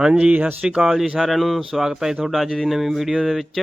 ਹਾਂਜੀ ਸਤਿ ਸ੍ਰੀ ਅਕਾਲ ਜੀ ਸਾਰਿਆਂ ਨੂੰ। ਸਵਾਗਤ ਹੈ ਤੁਹਾਡਾ ਅੱਜ ਦੀ ਨਵੀਂ ਵੀਡੀਓ ਦੇ ਵਿੱਚ।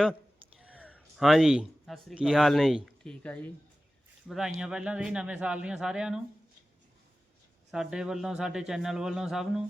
ਹਾਂਜੀ ਸਤਿ ਸ੍ਰੀ ਕੀ ਹਾਲ ਨੇ ਜੀ? ਠੀਕ ਆ ਜੀ। ਵਧਾਈਆਂ ਪਹਿਲਾਂ ਦੇ ਨਵੇਂ ਸਾਲ ਦੀਆਂ ਸਾਰਿਆਂ ਨੂੰ। ਸਾਡੇ ਵੱਲੋਂ ਸਾਡੇ ਚੈਨਲ ਵੱਲੋਂ ਸਭ ਨੂੰ।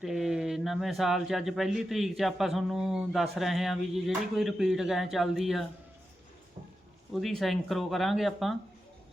ਤੇ ਨਵੇਂ ਸਾਲ 'ਚ ਅੱਜ ਪਹਿਲੀ ਤਰੀਕ 'ਚ ਆਪਾਂ ਤੁਹਾਨੂੰ ਦੱਸ ਰਹੇ ਹਾਂ ਵੀ ਜੀ ਜਿਹੜੀ ਕੋਈ ਰਿਪੀਟ ਗਾਂ ਚੱਲਦੀ ਆ ਉਹਦੀ ਸੈਂਕਰੋ ਕਰਾਂਗੇ ਆਪਾਂ।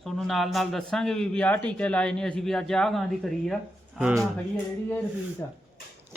ਤੁਹਾਨੂੰ ਨਾਲ ਨਾਲ ਦੱਸਾਂਗੇ ਵੀ ਵੀ ਆਹ ਟੀਕੇ ਲਾਏ ਨੇ ਅਸੀਂ ਵੀ ਅੱਜ ਆਹ ਗਾਂ ਦੀ ਕਰੀ ਆ। ਆਹ ਗਾਂ ਖੜੀ ਆ ਜਿਹੜੀ ਇਹ ਰਿਪੀਟ ਆ।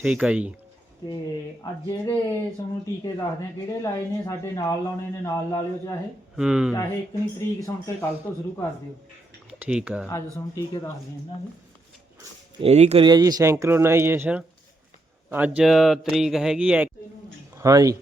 ਠੀਕ ਹੈ ਜੀ। ਤੇ ਅੱਜ ਇਹਦੇ ਤੁਹਾਨੂੰ ਟੀਕੇ ਦੱਸਦੇ ਆ ਕਿਹੜੇ ਲਾਏ ਨੇ ਸਾਡੇ ਨਾਲ ਲਾਉਣੇ ਨੇ ਨਾਲ ਲਾ ਲਿਓ ਚਾਹੇ। ਹੂੰ। ਚਾਹੇ ਇੱਕ ਨਹੀਂ ਤਰੀਕ ਸੁਣ ਕੇ ਕੱਲ ਤੋਂ ਸ਼ੁਰੂ ਕਰ ਦਿਓ। ਠੀਕ ਆ। ਅੱਜ ਸੁਣ ਟੀਕੇ ਦੱਸਦੇ ਇਹਨਾਂ ਦੇ। ਇਹਦੀ ਕਰੀਏ ਜੀ ਸੈਂਕਰੋਨਾਈਜੇਸ਼ਨ ਅੱਜ ਤਰੀਕ ਹੈਗੀ ਹੈ। ਹਾਂਜੀ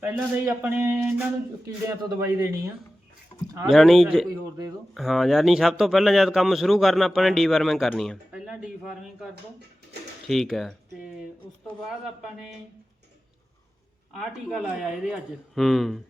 ਪਹਿਲਾਂ ਤਾਂ ਹੀ ਆਪਣੇ ਇਹਨਾਂ ਨੂੰ ਕੀੜਿਆਂ ਤੋਂ ਦਵਾਈ ਦੇਣੀ ਆ। ਆਹ ਯਾਨੀ ਜੇ- ਕੋਈ ਹੋਰ ਦੇ ਦਿਓ। ਹਾਂ ਯਾਨੀ ਸਭ ਤੋਂ ਪਹਿਲਾਂ ਜਦ ਕੰਮ ਸ਼ੁਰੂ ਕਰਨਾ ਆਪਾਂ ਨੇ ਡੀਵਰਮਿੰਗ ਕਰਨੀ ਆ। ਪਹਿਲਾਂ ਡੀ ਫਾਰਮਿੰਗ ਕਰ ਦਿਓ। ਠੀਕ ਹੈ। ਤੇ ਉਸ ਤੋਂ ਬਾਅਦ ਆਪਾਂ ਨੇ ਆਹ ਟੀਕਾ ਲਾਇਆ ਇਹਦੇ ਅੱਜ। ਹੂੰ।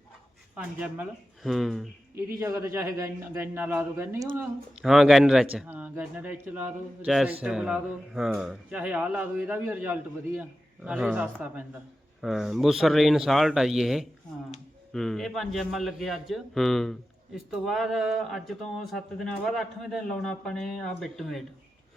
5 ml ਹੂੰ। ਇਹਦੀ ਜਗ੍ਹਾ ਤੇ ਚਾਹੇ ਗੈਨ ਗੈਨਾ ਲਾ ਦਿਓ ਗੈਨ ਨਹੀਂ ਹੁੰਦਾ ਹਾਂ ਗੈਨਰਚ ਹਾਂ ਗੈਨਾ ਵਿੱਚ ਲਾ ਚੈਸ ਰਿਸੈਪਟਰ ਲਾ ਦਿਓ ਹਾਂ। ਚਾਹੇ ਆਹ ਲਾ ਦਿਓ ਇਹਦਾ ਵੀ ਰਿਜ਼ਲਟ ਵਧੀਆ। ਨਾਲੇ ਸਸਤਾ ਪੈਂਦਾ। ਹਾਂ ਬੂਸਰਲੀਨ ਸਾਲਟ ਆ ਜੀ ਇਹ। ਹਾਂ। ਹੂੰ। ਇਹ 5 ml ਲੱਗੇ ਅੱਜ। ਹੂੰ। ਇਸ ਤੋਂ ਬਾਅਦ ਅੱਜ ਤੋਂ 7 ਦਿਨਾਂ ਬਾਅਦ 8ਵੇਂ ਦਿਨ ਲਾਉਣਾ ਆਪਾਂ ਨੇ ਆ ਬਿਟਮੇਟ।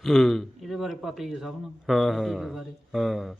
ਹੂੰ। ਇਹਦੇ ਬਾਰੇ ਪਤਾ ਹੀ ਹੈ ਸਭ ਨੂੰ। ਹਾਂ ਹਾਂ ਬਾਰੇ। ਹਾਂ।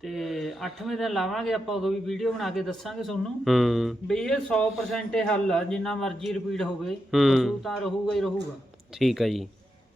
ਤੇ 8ਵੇਂ ਦਿਨ ਲਾਵਾਂਗੇ ਆਪਾਂ ਉਦੋਂ ਵੀ ਵੀਡੀਓ ਬਣਾ ਕੇ ਦੱਸਾਂਗੇ ਤੁਹਾਨੂੰ। ਹੂੰ। ਵੀ ਇਹ 100% ਇਹ ਹੱਲ ਆ ਜਿੰਨਾ ਮਰਜ਼ੀ ਰਿਪੀਟ ਹੋਵੇ। ਹੂੰ। ਪਸ਼ੂ ਤਾਂ ਰਹੂਗਾ ਹੀ ਰਹੂਗਾ। ਠੀਕ ਹੈ ਜੀ।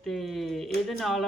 ਤੇ ਇਹਦੇ ਨਾਲ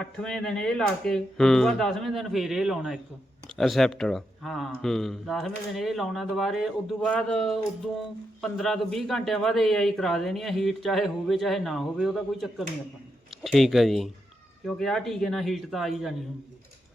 8ਵੇਂ ਦਿਨ ਇਹ ਲਾ ਕੇ ਹੂੰ। ਉਸ ਤੋਂ ਬਾਅਦ 10ਵੇਂ ਦਿਨ ਫੇਰ ਇਹ ਲਾਉਣਾ ਇੱਕ। ਰਿਸੈਪਟਰ ਹਾਂ। ਹੂੰ। 10ਵੇਂ ਦਿਨ ਇਹ ਲਾਉਣਾ ਦੁਬਾਰੇ ਉਸ ਤੋਂ ਬਾਅਦ ਉਦੋਂ 15 ਤੋਂ 20 ਘੰਟਿਆਂ ਬਾਅਦ ਏਆਈ ਕਰਾ ਦੇਣੀ ਆ ਹੀਟ ਚਾਹੇ ਹੋਵੇ ਚਾਹੇ ਨਾ ਹੋਵੇ ਉਹਦਾ ਕੋਈ ਚੱਕਰ ਨਹੀਂ ਆਪਾਂ। ਠੀਕ ਹੈ ਜੀ। ਕਿਉਂਕਿ ਆਹ ਟੀਕੇ ਨਾਲ ਹੀਟ ਤਾਂ ਆ ਹੀ ਜਾਣੀ ਹੁੰਦੀ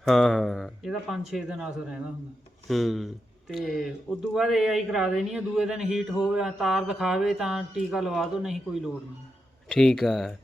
ਹਾਂ। ਹਾਂ ਇਹਦਾ 5-6 ਦਿਨ ਅਸਰ ਰਹਿੰਦਾ ਹੁੰਦਾ। ਹੂੰ। ਤੇ ਉਦੋਂ ਬਾਅਦ ਏਆਈ ਕਰਾ ਦੇਣੀ ਆ ਦੂਏ ਦਿਨ ਹੀਟ ਹੋਵੇ ਤਾਰ ਦਿਖਾਵੇ ਤਾਂ ਟੀਕਾ ਲਵਾ ਦਿਓ ਨਹੀਂ ਕੋਈ ਲੋੜ ਨਹੀਂ। ਠੀਕ ਆ।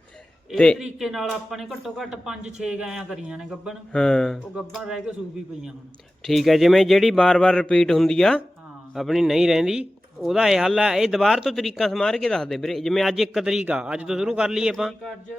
ਇਹ ਤੇ- ਤਰੀਕੇ ਨਾਲ ਆਪਾਂ ਨੇ ਘੱਟੋ ਘੱਟ 5-6 ਗਾਇਆਂ ਕਰੀਆਂ ਨੇ ਗੱਬਣ। ਹਾਂ। ਉਹ ਗੱਬਾਂ ਰਹਿ ਕੇ ਸੂਬੀ ਪਈਆਂ ਹੁਣ। ਠੀਕ ਹੈ ਜਿਵੇਂ ਜਿਹੜੀ ਬਾਰ-ਬਾਰ ਰਿਪੀਟ ਹੁੰਦੀ ਆ ਹਾਂ। ਆਪਣੀ ਨਹੀਂ ਰਹਿੰਦੀ ਉਹਦਾ ਇਹ ਹੱਲ ਆ ਇਹ ਦੁਬਾਰ ਤੋਂ ਤਰੀਕਾ ਸਮਾਰ ਕੇ ਦੱਸ ਦੇ ਵੀਰੇ। ਜਿਵੇਂ ਅੱਜ ਇੱਕ ਤਰੀਕ ਆ ਅੱਜ ਤੋਂ ਸ਼ੁਰੂ ਕਰ ਲਈਏ ਆਪਾਂ। ਅੱਜ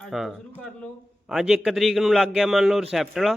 ਅੱਜ ਤੋਂ ਸ਼ੁਰੂ ਕਰ ਲਓ। ਅੱਜ ਇੱਕ ਤਰੀਕ ਨੂੰ ਲੱਗ ਗਿਆ ਮੰਨ ਲਓ ਰਿਸੈਪਟਰ ਹਾਂ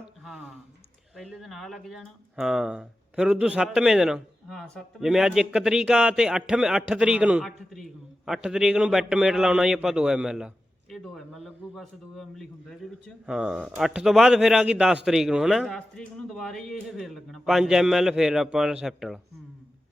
ਪਹਿਲੇ ਦਿਨ ਆ ਲੱਗ ਜਾਣਾ। ਹਾਂ ਫਿਰ ਉਦੋਂ 7ਵੇਂ ਦਿਨ। ਹਾਂ 7 ਜਿਵੇਂ ਅੱਜ ਇੱਕ ਤਰੀਕ ਆ ਤੇ 8 8 ਤਰੀਕ ਨੂੰ। 8 ਤਰੀਕ ਨੂੰ। 8 ਤਰੀਕ ਨੂੰ ਬੈਟਮੇਟ ਲਾਉਣਾ ਜੀ ਆਪਾਂ 2 ml ਇਹ 2 ml ਲੱਗੂ ਬਸ 2 ml ਹੀ ਹੁੰਦਾ ਇਹਦੇ ਵਿੱਚ। ਹਾਂ 8 ਤੋਂ ਬਾਅਦ ਫਿਰ ਆ ਗਈ 10 ਤਰੀਕ ਨੂੰ ਹਨਾ? 10 ਤਰੀਕ ਨੂੰ ਦੁਬਾਰੇ ਹੀ ਇਹ ਫੇਰ ਲੱਗਣਾ 5 ml ਫਿਰ ਆਪਾਂ ਰਿਸੈਪਟਰ ਹੂੰ।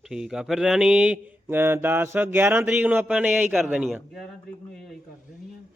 ਠੀਕ ਆ ਫਿਰ ਯਾਨੀ 10 11 ਤਰੀਕ ਨੂੰ ਆਪਾਂ ਨੇ ਇਹੀ ਕਰ ਦੇਣੀ ਆ। 11 ਤਰੀਕ ਨੂੰ ਇਹ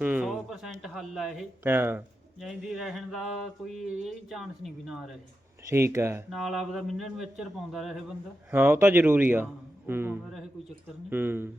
ਹੂੰ 100% ਹੱਲ ਆ ਇਹ। ਹਾਂ। ਜਾਂਦੀ ਰਹਿਣ ਦਾ ਕੋਈ ਇਹ ਚਾਂਸ ਨਹੀਂ ਵੀ ਨਾ ਰਹੇ। ਠੀਕ ਹੈ ਨਾਲ ਆਪਦਾ ਮਿੰਨਰ ਮਿਕਸਚਰ ਪਾਉਂਦਾ ਰਹੇ ਬੰਦਾ। ਹਾਂ ਉਹ ਤਾਂ ਜ਼ਰੂਰੀ ਆ। ਹਾਂ ਉਹ ਪਾਉਂਦਾ ਰਹੇ ਕੋਈ ਚੱਕਰ ਨਹੀਂ। ਹੂੰ।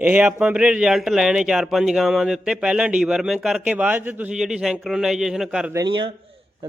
ਇਹ ਆਪਾਂ ਵੀਰੇ ਰਿਜ਼ਲਟ ਲੈਣੇ 4-5 ਗਾਵਾਂ ਦੇ ਉੱਤੇ। ਪਹਿਲਾਂ ਡੀਵਰਮਿੰਗ ਕਰਕੇ ਬਾਅਦ ਚ ਤੁਸੀਂ ਜਿਹੜੀ ਸੈਂਕਰੋਨਾਈਜੇਸ਼ਨ ਕਰ ਦੇਣੀ ਆ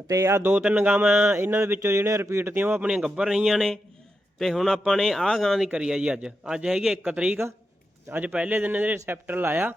ਤੇ ਆ ਦੋ ਤਿੰਨ ਗਾਵਾਂ ਇਹਨਾਂ ਦੇ ਵਿੱਚੋਂ ਜਿਹੜੇ ਰਿਪੀਟ ਤੀਆਂ ਉਹ ਆਪਣੀਆਂ ਗੱਭਰ ਰਹੀਆਂ ਨੇ। ਤੇ ਹੁਣ ਆਪਾਂ ਨੇ ਆਹ ਗਾਂ ਦੀ ਕਰੀ ਆ ਜੀ ਅੱਜ। ਅੱਜ ਹੈਗੀ 1 ਤਰੀਕ। ਅੱਜ ਪਹਿਲੇ ਦਿਨ ਇਹਦੇ ਰਿਸੈਪਟਰ ਲਾਇਆ।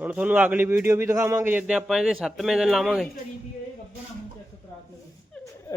ਹੁਣ ਤੁਹਾਨੂੰ ਅਗਲੀ ਵੀਡੀਓ ਵੀ ਦਿਖਾਵਾਂਗੇ ਜਿੱਦਾਂ ਆਪਾਂ ਇਹਦੇ 7ਵੇਂ ਦਿਨ ਲਾਵਾਂਗੇ।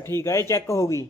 ਠੀਕ ਆ ਇਹ ਚੈੱਕ ਹੋ ਗਈ।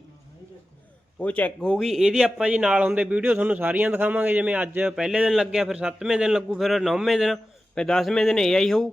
ਉਹ ਚੈੱਕ ਹੋ ਗਈ ਇਹਦੀ ਆਪਾਂ ਜੀ ਨਾਲ ਹੁੰਦੇ ਵੀਡੀਓ ਤੁਹਾਨੂੰ ਸਾਰੀਆਂ ਦਿਖਾਵਾਂਗੇ ਜਿਵੇਂ ਅੱਜ ਪਹਿਲੇ ਦਿਨ ਲੱਗਿਆ ਫਿਰ 7ਵੇਂ ਦਿਨ ਲੱਗੂ ਫਿਰ 9ਵੇਂ ਦਿਨ ਫਿਰ 10ਵੇਂ ਦਿਨ AI ਹੋਊ।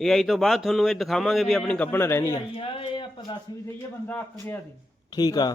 AI ਤੋਂ ਬਾਅਦ ਤੁਹਾਨੂੰ ਇਹ ਦਿਖਾਵਾਂਗੇ ਵੀ ਆਪਣੀ ਗੱਭਣ ਰਹਿੰਦੀ ਆ। ਇਹ ਆਪਾਂ ਦੱਸ ਵੀ ਦਈਏ ਬੰਦਾ ਅੱਕ ਗਿਆ ਦੀ ਠੀਕ ਆ।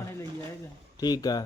ਠੀਕ ਆ।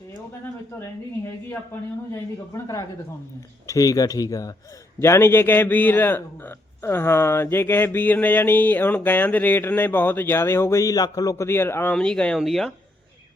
ਤੇ ਉਹ ਕਹਿੰਦਾ ਮੇਰੇ ਤੋਂ ਰਹਿੰਦੀ ਨਹੀਂ ਹੈਗੀ ਆਪਾਂ ਨੇ ਉਹਨੂੰ ਜਾਈਦੀ ਗੱਬਣ ਕਰਾ ਕੇ ਦਿਖਾਉਣੀ ਹੈ। ਠੀਕ ਆ ਠੀਕ ਆ। ਜਾਨੀ ਜੇ ਕਹੇ ਵੀਰ ਹਾਂ ਜੇ ਕਹੇ ਵੀਰ ਨੇ ਜਾਨੀ ਹੁਣ ਗਾਇਆਂ ਦੇ ਰੇਟ ਨੇ ਬਹੁਤ ਜ਼ਿਆਦਾ ਹੋ ਗਏ ਜੀ ਲੱਖ ਲੁੱਖ ਦੀ ਆਮ ਜੀ ਗਾਂ ਆਉਂਦੀ ਆ।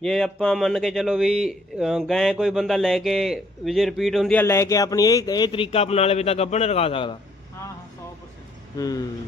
ਜੇ ਆਪਾਂ ਮੰਨ ਕੇ ਚਲੋ ਵੀ ਅ, ਗਾਂ ਕੋਈ ਬੰਦਾ ਲੈ ਕੇ ਵੀ ਜੇ ਰਿਪੀਟ ਹੁੰਦੀ ਆ ਲੈ ਕੇ ਆਪਣੀ ਇਹ ਇਹ ਤਰੀਕਾ ਅਪਣਾ ਲਵੇ ਤਾਂ ਗੱਭਣ ਰਖਾ ਸਕਦਾ। ਹਾਂ ਹਾਂ 100% ਹੂੰ।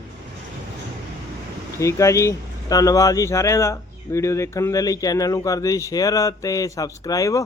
ਠੀਕ ਆ ਜੀ ਧੰਨਵਾਦ ਜੀ ਸਾਰਿਆਂ ਦਾ। ਵੀਡੀਓ ਦੇਖਣ ਦੇ ਲਈ ਚੈਨਲ ਨੂੰ ਕਰ ਦਿਓ ਜੀ ਸ਼ੇਅਰ ਤੇ ਸਬਸਕ੍ਰਾਈਬ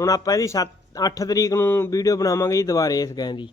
ਹੁਣ ਆਪਾਂ ਇਹਦੀ 7 8 ਤਰੀਕ ਨੂੰ ਵੀਡੀਓ ਬਣਾਵਾਂਗੇ ਜੀ ਦੁਬਾਰੇ ਇਸ ਗਾਂ ਦੀ।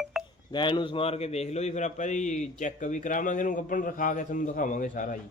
ਗਾਂ ਨੂੰ ਸਮਾਰ ਕੇ ਦੇਖ ਲਓ ਜੀ, ਫਿਰ ਆਪਾਂ ਇਹਦੀ ਚੈੱਕ ਵੀ ਕਰਾਵਾਂਗੇ, ਇਹਨੂੰ ਗੱਪਣ ਰਖਾ ਕੇ ਤੁਹਾਨੂੰ ਦਿਖਾਵਾਂਗੇ ਸਾਰਾ ਜੀ।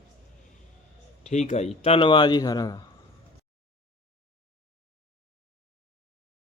ਠੀਕ ਆ ਜੀ, ਧੰਨਵਾਦ ਜੀ ਸਾਰਿਆਂ ਦਾ।